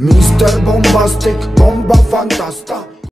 Mr. Bombastic, bomba fantasta